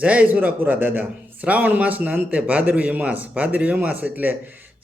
જય સુરાપુરા દાદા. શ્રાવણ માસના અંતે ભાદરવી અમાસ. ભાદરવી અમાસ એટલે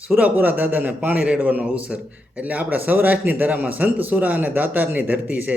સુરાપુરા દાદાને પાણી રેડવાનો અવસર. એટલે આપણા સૌરાષ્ટ્રની ધરામાં સંત સુરા અને દાતારની ધરતી છે.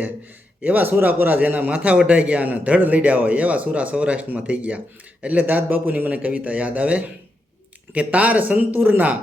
એવા સુરાપુરા જેના માથા વઢાઈ ગયા અને ધડ લડ્યા હોય, એવા સુરા સૌરાષ્ટ્રમાં થઈ ગયા. એટલે દાદ બાપુની મને કવિતા યાદ આવે કે તાર સંતુરના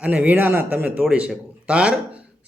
અને વીણાના તમે તોડી શકો. તાર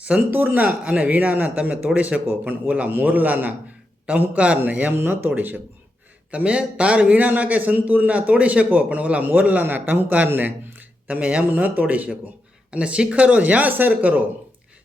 સંતુરના અને વીણાના તમે તોડી શકો, પણ ઓલા મોરલાના ટહુકારને એમ ન તોડી શકો. તમે તાર વીણાના કે સંતુરના તોડી શકો, પણ ઓલા મોરલાના ટહુકારને તમે એમ ન તોડી શકો. અને શિખરો જ્યાં સર કરો,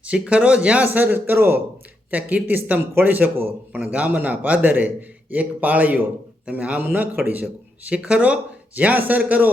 શિખરો જ્યાં સર કરો, ત્યાં કીર્તિસ્તંભ ખોળી શકો, પણ ગામના પાદરે એક પાળીઓ તમે આમ ન ખોડી શકો. શિખરો જ્યાં સર કરો,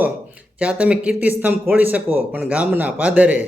ત્યાં તમે કીર્તિસ્તંભ ખોળી શકો, પણ ગામના પાદરે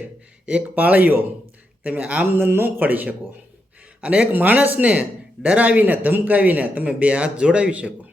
એક પાળીઓ તમે આમ ન ખોડી શકો. અને એક માણસને ડરાવીને, ધમકાવીને તમે બે હાથ જોડાવી શકો.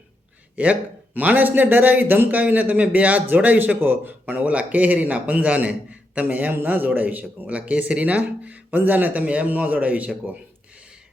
એક માણસને ડરાવી, ધમકાવીને તમે બે હાથ જોડાવી શકો, પણ ઓલા કેહરીના પંજાને તમે એમ ન જોડાવી શકો. ઓલા કેસરીના પંજાને તમે એમ ન જોડાવી શકો.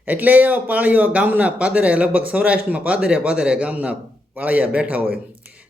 એટલે એવા પાળીઓ ગામના પાદરે, લગભગ સૌરાષ્ટ્રમાં પાદરે પાદરે ગામના પાળિયા બેઠા હોય.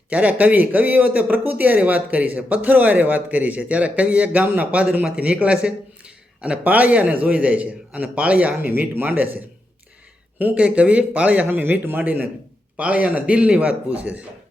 ત્યારે કવિ કવિઓ તો પ્રકૃતિ વાત કરી છે, પથ્થરો વાત કરી છે. ત્યારે કવિ એક ગામના પાદરમાંથી નીકળે છે અને પાળિયાને જોઈ જાય છે અને પાળિયા સામે મીટ માંડે છે. હું કે કવિ, પાળિયા સામે મીટ માંડીને પાળિયાના દિલની વાત પૂછે છે.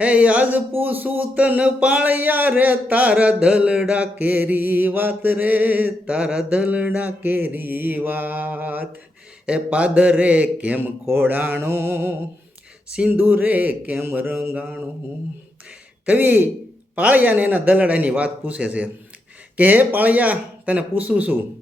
હે આજ પૂછું તન પાળિયા રે, તારા ધલડા કેરી વાત રે, તારા ધલડા કેરી વાત. એ પાદરે કેમ ખોડાણો સિંદુરે કેમ રંગાણો? કવિ પાળિયાને એના દલડાની વાત પૂછે છે કે, હે પાળિયા, તને પૂછું છું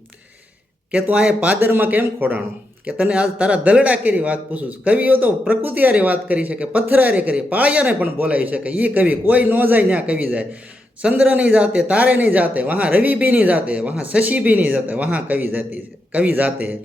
કે તું અહીંયા પાદરમાં કેમ ખોડાણો? કે તને આજ તારા દલડા કેરી વાત પૂછું છું. કવિઓ તો પ્રકૃતિ હારે વાત કરી શકે પથ્થર હારે કરી. પાળિયાને પણ બોલાવી શકે એ કવિ કોઈ ન જાય ત્યાં કવિ જાય. ચંદ્ર નહીં જાતે તારે નહીં જાતે, વહાં રવિ બી નહીં જાતે, વહાં શશી બી નહીં જાતે, વહાં કવિ જાતી છે. કવિ જાતે.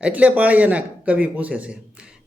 એટલે પાળિયાના કવિ પૂછે છે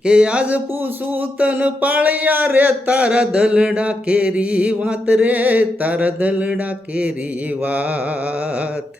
કે આજ પૂછું તન પાળિયા રે તારા દલડા કેરી વાત રે? તારા દલડા કેરી વાત.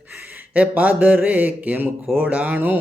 એ પાદરે કેમ ખોડાણો?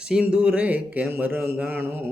સિંદુરે કેમ રંગાણો?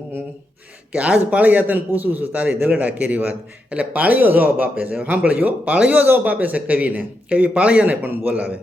કે આજ પાળિયા તને પૂછું છું તારી દલડા કેરી વાત. એટલે પાળિયો જવાબ આપે છે. સાંભળજો, પાળિયો જવાબ આપે છે કવિને. કવિ પાળિયાને પણ બોલાવે.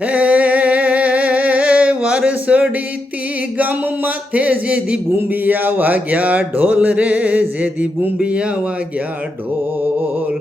હે વારસડીતી ગામ માથે જેદી બુંબિયા વાગ્યા ઢોલ રે, જેદી બુંબિયા વાગ્યા ઢોલ.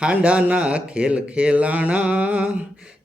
ખાંડાના ખેલ ખેલાણા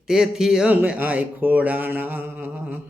તેથી અમે આય ખોડાણા.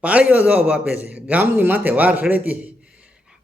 પાળીઓ જવાબ આપે છે. ગામની માથે વાર સડેતી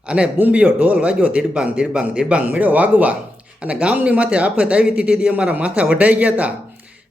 અને બુંબીઓ ઢોલ વાગ્યો, ધીરબાંગ ધીરબાંગ ધીરબાંગ મળ્યો વાગવા. અને ગામની માથે આફત આવી હતી તેથી અમારા માથા વઢાઈ ગયા હતા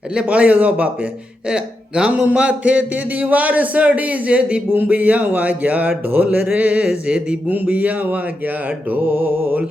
એટલે પાળીઓ જવાબ આપે. એ ગામ માથે તે દીવાર સડી, જેદી બુંબિયા વાગ્યા ઢોલ રે, જેદી બુંબિયા વાગ્યા ઢોલ.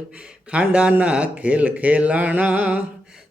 ખાંડાના ખેલ ખેલાણા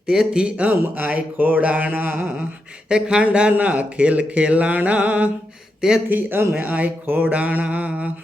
તેથી અમ આય ખોડાણા હે ખાંડાના ખેલ ખેલાણા. તેથી અમે આય ખોડાણા.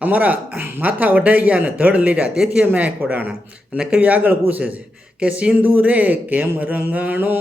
અમારા માથા વઢાઈ ગયા અને ધડ લીધા, તેથી અમે આય ખોડાણા. અને કવિ આગળ પૂછે છે કે સિંદુરે કેમ રંગાણો?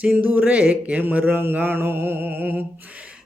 સિંદુરે કેમ રંગાણો?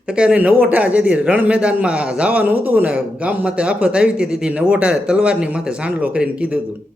તો કે એને નવોઠા જેથી રણ મેદાનમાં જવાનું હતું ને, ગામ માથે આફત આવી હતી, તેથી નવોઠા તલવારની માથે સાંડલો કરીને કીધું હતું.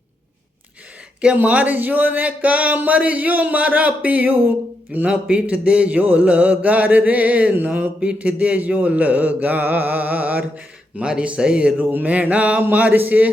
કે મારજો ને કા મરજો મારા પિયું. ન પીઠ દેજો લગાર રે, ન પીઠ દેજો લગાર. મારી સૈરું મેણા મારશે.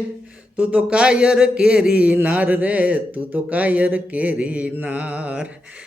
તું તો કાયર કેરી નાર રે, તું તો કાયર કેરી નાર.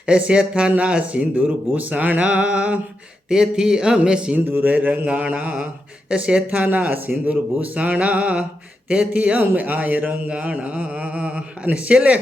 એ શેથાના સિંદૂર ભૂષાણા તેથી અમે સિંદૂર રંગાણા, એ શેથાના સિંદૂર ભૂષાણા, તેથી અમે આય રંગાણા. અને છેલ્લે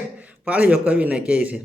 પાળીઓ કવિને કહે છે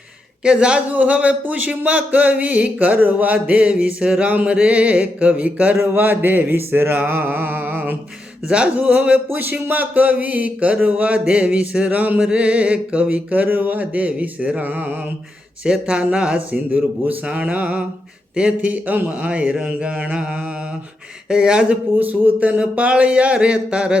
કે જાજુ હવે પૂછમાં કવિ કરવા દે વિશ્રામ રે, કવિ કરવા દે વિશ્રામ જાજુ હવે પૂછમાં કવિ કરવા દે વિશ્રામ રે, કવિ કરવા દે વિશ્રામ શેથાના સિંદૂર ભૂષાણા તેથી અમ આય રંગાણા. એ આજ પૂછું તન પાળિયા રે, તારા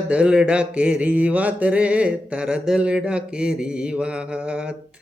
દલડા કેરી વાત રે, તારા દલડા કેરી વાત.